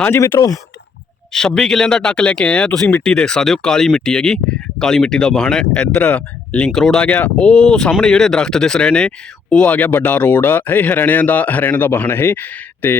ਹਾਂਜੀ ਮਿੱਤਰੋ 26 ਕਿੱਲਿਆਂ ਦਾ ਟੱਕ ਲੈ ਕੇ ਆਏ ਆ। ਤੁਸੀਂ ਮਿੱਟੀ ਦੇਖ ਸਕਦੇ ਹੋ, ਕਾਲੀ ਮਿੱਟੀ ਹੈਗੀ। ਕਾਲੀ ਮਿੱਟੀ ਦਾ ਵਾਹਣ ਹੈ। ਇੱਧਰ ਲਿੰਕ ਰੋਡ ਆ ਗਿਆ। ਉਹ ਸਾਹਮਣੇ ਜਿਹੜੇ ਦਰਖਤ ਦਿਸ ਰਹੇ ਨੇ, ਉਹ ਆ ਗਿਆ ਵੱਡਾ ਰੋਡ। ਇਹ ਹਰਿਆਣਿਆਂ ਦਾ, ਹਰਿਆਣੇ ਦਾ ਵਾਹਣ ਇਹ। ਤੇ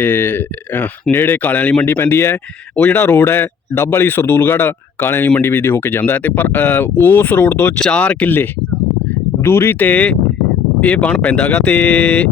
ਨੇੜੇ ਕਾਲਿਆਂ ਵਾਲੀ ਮੰਡੀ ਪੈਂਦੀ ਹੈ। ਉਹ ਜਿਹੜਾ ਰੋਡ ਹੈ, ਡੱਬ ਵਾਲੀ ਸਰਦੂਲਗੜ੍ਹ, ਕਾਲਿਆਂ ਵਾਲੀ ਮੰਡੀ ਵਿੱਚ ਦੀ ਹੋ ਕੇ ਜਾਂਦਾ ਹੈ। ਤੇ ਪਰ ਉਸ ਰੋਡ ਤੋਂ 4 ਕਿੱਲੇ ਦੂਰੀ ਤੇ ਇਹ ਬਾਣ ਪੈਂਦਾਗਾ ਤੇ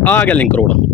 ਆਹ ਆ ਗਿਆ ਲਿੰਕ ਰੋਡ।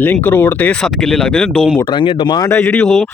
ਲਿੰਕ ਰੋਡ ਤੇ 7 ਕਿੱਲੇ ਲੱਗਦੇ ਨੇ, ਦੋ ਮੋਟਰਾਂ ਹੈਗੀਆਂ। ਡਿਮਾਂਡ ਹੈ ਜਿਹੜੀ ਉਹ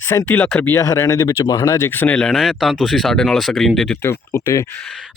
37 ਲੱਖ ਰੁਪਈਆ ਹਰਿਆਣੇ ਦੇ ਵਿੱਚ ਵਾਹਣਾ ਜੇ ਕਿਸੇ ਨੇ ਲੈਣਾ ਹੈ ਤਾਂ ਤੁਸੀਂ ਸਾਡੇ ਨਾਲ ਸਕਰੀਨ ਦੇ ਦਿੱਤੇ ਉੱਤੇ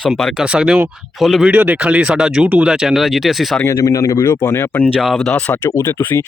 ਸੰਪਰਕ ਕਰ ਸਕਦੇ ਹੋ। ਫੁੱਲ ਵੀਡੀਓ ਦੇਖਣ ਲਈ ਸਾਡਾ YouTube ਦਾ ਚੈਨਲ ਹੈ, ਜਿੱਥੇ ਅਸੀਂ ਸਾਰੀਆਂ ਜ਼ਮੀਨਾਂ ਦੀਆਂ ਵੀਡੀਓ ਪਾਉਂਦੇ ਆ ਪੰਜਾਬ ਦਾ ਸੱਚ ਉਹਤੇ ਤੁਸੀਂ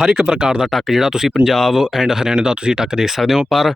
ਹਰ ਇੱਕ ਪ੍ਰਕਾਰ ਦਾ ਟੱਕ ਜਿਹੜਾ ਤੁਸੀਂ ਪੰਜਾਬ ਐਂਡ ਹਰਿਆਣੇ ਦਾ ਤੁਸੀਂ ਟੱਕ ਦੇਖ ਸਕਦੇ ਹੋ। ਪਰ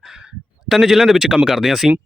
ਤਿੰਨ ਜ਼ਿਲ੍ਹਿਆਂ ਦੇ ਵਿੱਚ ਕੰਮ ਕਰਦੇ ਹਾਂ ਅਸੀਂ।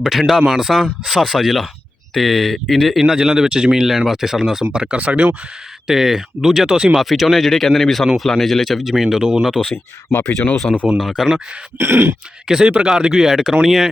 ਬਠਿੰਡਾ, ਮਾਨਸਾ, ਸਰਸਾ ਜ਼ਿਲ੍ਹਾ। ਤੇ ਇਹਦੇ ਇਹਨਾਂ ਜ਼ਿਲ੍ਹਿਆਂ ਦੇ ਵਿੱਚ ਜ਼ਮੀਨ ਲੈਣ ਵਾਸਤੇ ਸਾਡੇ ਨਾਲ ਸੰਪਰਕ ਕਰ ਸਕਦੇ ਹੋ। ਤੇ ਦੂਜਿਆਂ ਤੋਂ ਅਸੀਂ ਮਾਫੀ ਚਾਹੁੰਦੇ ਹਾਂ ਜਿਹੜੇ ਕਹਿੰਦੇ ਨੇ ਵੀ ਸਾਨੂੰ ਫਲਾਣੇ ਜ਼ਿਲ੍ਹੇ 'ਚ ਜ਼ਮੀਨ ਦੇ ਦਿਓ ਉਹਨਾਂ ਤੋਂ ਅਸੀਂ ਮਾਫੀ ਚਾਹੁੰਦੇ ਹਾਂ ਉਹ ਸਾਨੂੰ ਫੋਨ ਨਾ ਕਰਨ। ਕਿਸੇ ਵੀ ਪ੍ਰਕਾਰ ਦੀ ਕੋਈ ਐਡ ਕਰਾਉਣੀ ਹੈ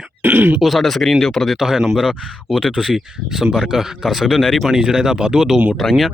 ਉਹ ਸਾਡਾ ਸਕਰੀਨ ਦੇ ਉੱਪਰ ਦਿੱਤਾ ਹੋਇਆ ਨੰਬਰ ਉਹ ਤੇ ਤੁਸੀਂ ਸੰਪਰਕ ਕਰ ਸਕਦੇ ਹੋ। ਨਹਿਰੀ ਪਾਣੀ ਜਿਹੜਾ ਇਹਦਾ ਵਾਧੂ ਆ, ਦੋ ਮੋਟਰਾਂ ਆਈਆਂ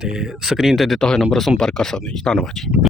ਤੇ ਸਕਰੀਨ ਤੇ ਦਿੱਤਾ ਹੋਇਆ ਨੰਬਰ ਸੰਪਰਕ ਕਰ ਸਕਦੇ ਹੋ ਜੀ। ਧੰਨਵਾਦ ਜੀ।